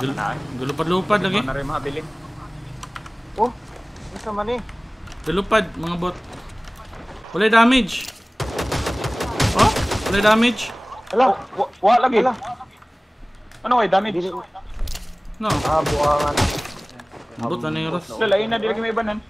Gul na. gulupad-lupad lagi. Ano rin. Oh, isa man eh. Gulupad, mga bot. Wala damage. Oh, wala damage. Ala, Wa, wa lagi. ala. Ano kay damage? No, Ah, buwangan. bot ano yung ras. Lalain na di lagi may banan.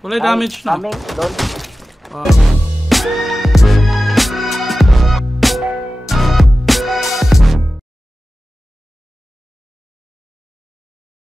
Wala damage no. Kaming, doon. Ah.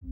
Kilo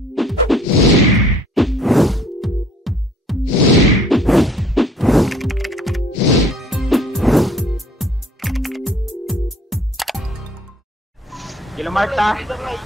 mark ta.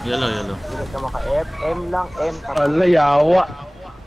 Yellow, yellow. Dili ka maka F, M lang, M, tapos Ala, yawa.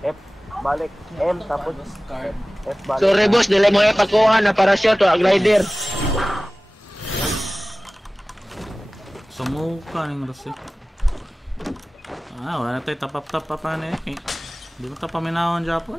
F, balik, M, tapos F, F, balik. Sorry boss, dili mo ipakuha na para siya to, glider. Sumuka ng eh. Ah, wala na tayo tapap-tapapan eh. eh. Di mo tapaminawan Japon?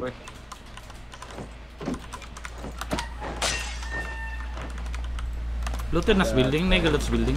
Uy. Lutin nas building, na galots building.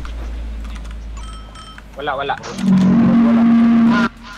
Wala, wala.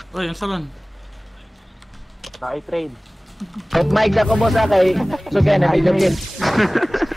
Oh, yung salon. Na-trade. At mic na ko boss ah, kay so kaya na video game.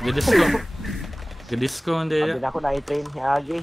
Gadisco. Gadisco hindi Sabi ya. na ako na-train ni Agi.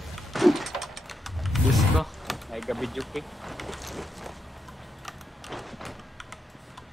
Disco. Ay gabi juki.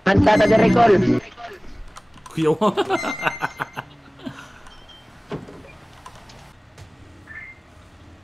Manta ta di recall. Kuyaw.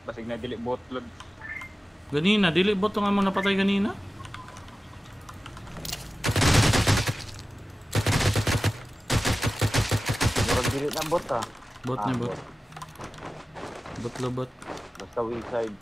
Basig na dili botlod. ganina, dili bot nga mo napatay ganina. Murag dili na bot ah. Bot Ah, niya bot. Bot lo bot. Basta weak side.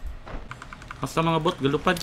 Basta mga bot, galupad.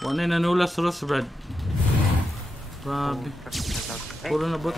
Wala na nanulas Ross, Brad. Grabe. Puro na bot.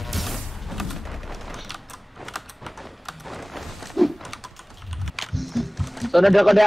Sunod ako di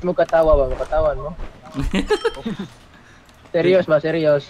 akol. mo katawa ba? Katawan mo? serious ba? Serious?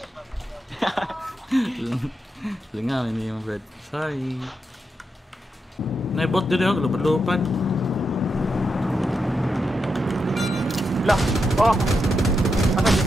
Lingaw, hindi yung Brad. Sorry. Naibot din ako, lupad-lupad. La. Oh. Ano si?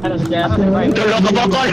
Ano si Jaya? Ano si Bay? Tulo ka bokol!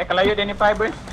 Eh kalayo din ni Fiber.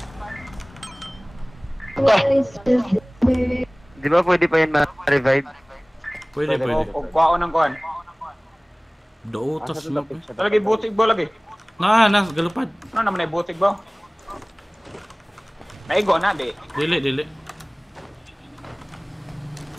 Di ba pwede pa yan ma-revive? Pwede, Pwede. Og kwao ng mo. sa picture? Talagi butig ba lagi? Na, na, galupad. Ano naman ay butig ba? Naigo na di. Dili, dili.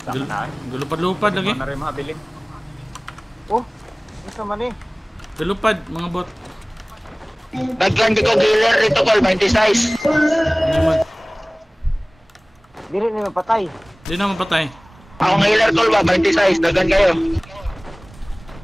Gul- na. Galupad-lupad lagi. Ano rin. Oh, isa man eh. Galupad, mga bot. Daghan di ko killer dito kol, 20 size. Dili na mapatay. Hindi naman patay. Ako ng healer kol ba, 20 size. Daghan kayo.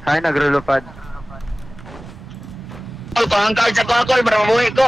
Ay, nagrulupad. Kol, pang card sa ko kol, para mabuhi ko.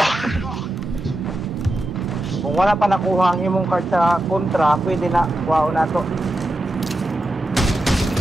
Kung wala pa nakuha ang imong card sa kontra, pwede na kuha na to.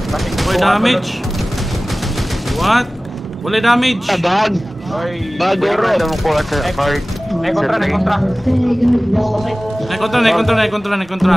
Wala kuha damage. What? Wala damage. Tabag. tulad. Oy. Bagoro. Ito mo kuha sa card. Nay kontra, nay kontra. Naikontra, naikontra, naikontra, naikontra.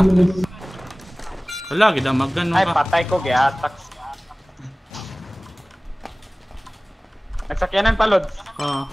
Wala, gidamagan mo Ay ka. patay ko giatak. Nagsakyanan pa Lods. Ah.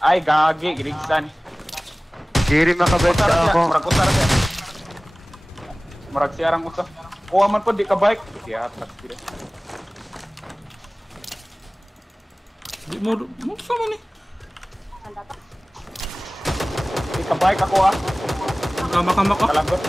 Ay gagi, girigsan. Giri makabait Usara ka siya, ako. murag usara siya. Murag siya rang usa. Kuha man po di ka bike. Giatak sila. Di mo, mo sama ni. Di ka bike ako ah. Kama-kama ka. Kalagot.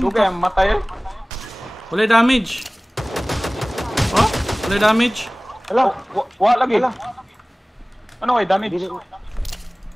Dugay ang matay eh. Wala damage. Oh? Wala damage. Ala, Wa, wa lagi. ala. Ano kay damage?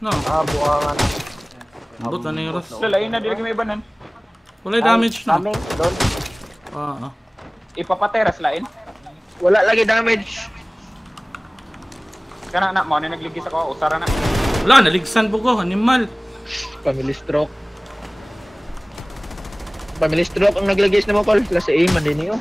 No. Ah, buwangan. Bot ano yung ras. Lalain na di lagi may banan. Wala damage no. Kaming, doon. Ah, ah. Ipapateras lain. Wala lagi damage. Kana na mo na nagligis ako usara na. Wala, naligsan po ko. Animal. Family stroke. Family stroke ang naglagay na mo, Col. Wala sa aim, man din yun.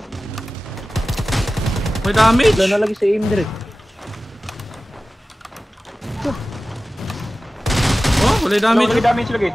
May damage. Wala na lagi sa aim direct. Oh, wala Damage. damage. damage lagi.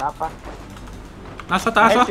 Napa. Nasa taas ah.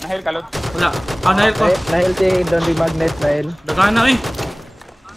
Nahil kalot. Wala. Ah, nahil ko. Nahil si Don the Magnet, Nahil. Dagana eh.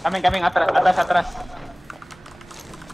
Kaming kaming atras atas atras.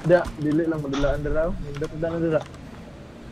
Da, dili lang madulaan na raw. Hindi ko na dira.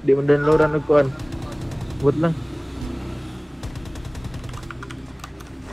Di mo dan loran nagkuan. Buat lang.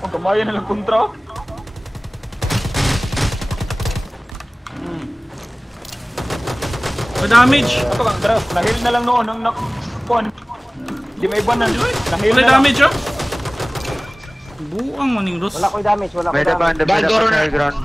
Oh, kumaya na lang kontra. May damage. Ato kang bro. Nahil na lang noon ang nak kuan. Di may iban na. Nahil na lang. damage oh. Buang maning Rus. Wala ko'y damage, wala daban, damage. may Bagoro daban na. ground.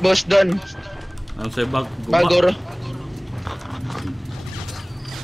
Boss Don. Ano sa'yo bag? guba. Bagor.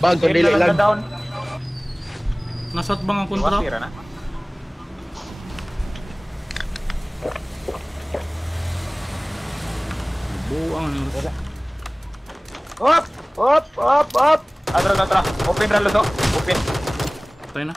Bago, dili lang down. Nasat bang ang kontra? Buang maning Rus. Hop! Hop! Hop! Hop! Atras atras. Open ralo to. Open. Tayo na.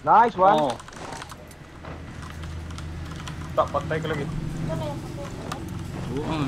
Nice one. Oo. Tak patay ka lagi. Maning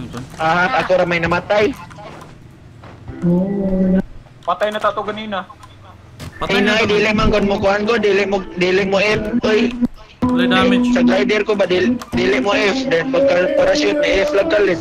Rus. Ah, ako ra may namatay. Patay na tato ganina. Patay Ay na. na, dili man kon mo kuan ko, dili mo dili mo F. Oy, Wala damage. sa glider ko ba dili, dili mo F. Then pagka parachute ni F lang kalit.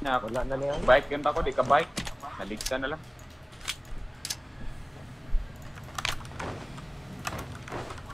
Na Wala na niya. bike yun ako, di ka bike. Naligsan na lang.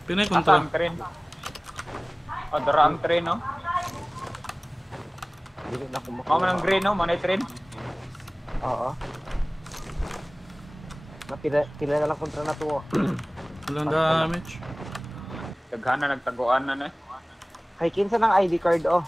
Pinay kontra. ang train? O, dara ang train, no? Dili na. Mama ng green, no? Manay train. Oo. Napila pila na lang kontra na to. oh. Walang damage. Daghana nagtaguan na na. Kay kinsa ng ID card oh.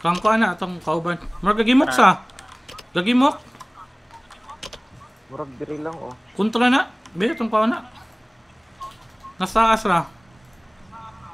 Kang ko ana atong kauban. Murag gagimok sa. Gagimok. Murag diri lang oh. Kontra na. Be itong kao na. Nasa taas ra.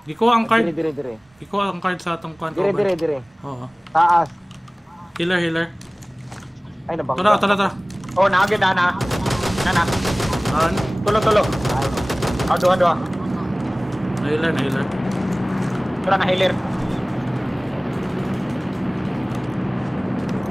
Giko ang Dire card. dire dire. Giko ang card sa atong kan Dire dire dire. Oo. Taas. Healer healer. Ay nabangga. Tara tara tara. Oh, naagid na na. Na na. An. Tulo, tulo. Ah, duha, duha. Na healer na healer. Tara na, healer.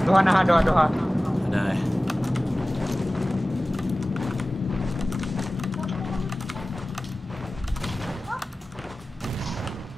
Duha na ha, duha, duha. Dai.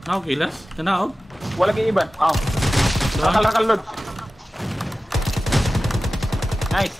Now kilas. Tanaog. Wala kay iban. Oh. Rakal, rakal, load. Nice.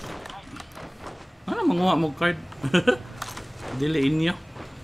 Ano manguha mo card? Dili inyo.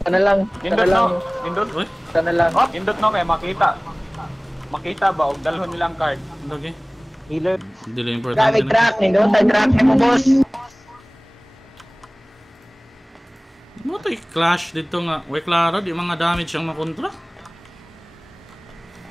Sana lang, lang, no? Nindot. Oy, sana lang. Oh, nindot, no? Kaya makita. Makita ba? O dalhon nilang card. lagi. Healer. Dili importante. na. crack, nindot, ay crack ni mo boss. Mo tay clash dito nga. Way klaro di mga damage ang makontra.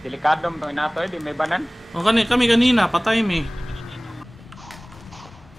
Delikado mo inato, eh. Di may banan. O kani kami kanina patay mi.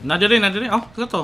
Na diri na diri. Oh, kato to.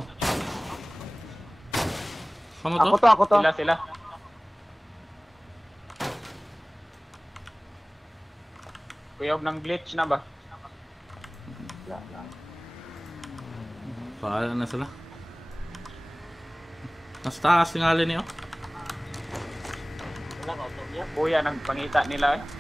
Kamo to? Ako to, ako to. Sila, sila. Kuyog ng glitch na ba? Paala na sila. Nasa taas tingali niyo. Kuya, nagpangita nila eh.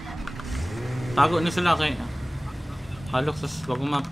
Tago ni sila kay Halok sa bagong map.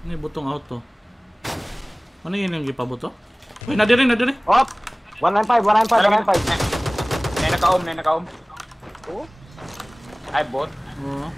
Ano yung butong auto? Ano yun yung gipabuto? Uy, nadiri, nadiri! Hop! 195, 195, 195. Nay naka-om, nay naka-om. Oh, Ay, bot. Oo.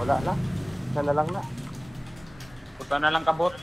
wala na. Isa na lang na. Punta na lang ka, bot.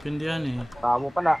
Pindi yan eh. Tamo pa na.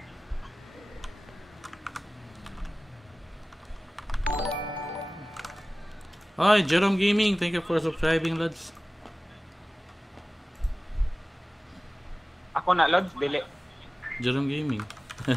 Hi, Jerome Gaming. Thank you for subscribing, lads. Ako na, Lods, dili. Jerome Gaming.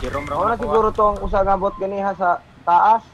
Jerome Ako raw na siguro tong usa nga bot ganiha sa taas.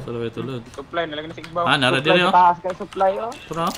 Sulaway tulog. Supply, nalagyan na sa igbaw. Ah, nara sa oh. taas kay supply oh. Pero,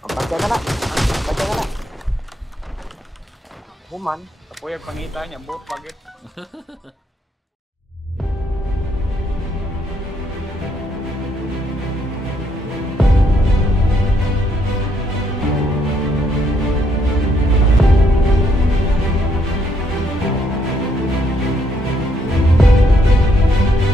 Ang Patya ka na. Patya ka na. Human. Kapuyag pangita niya, boat pagit.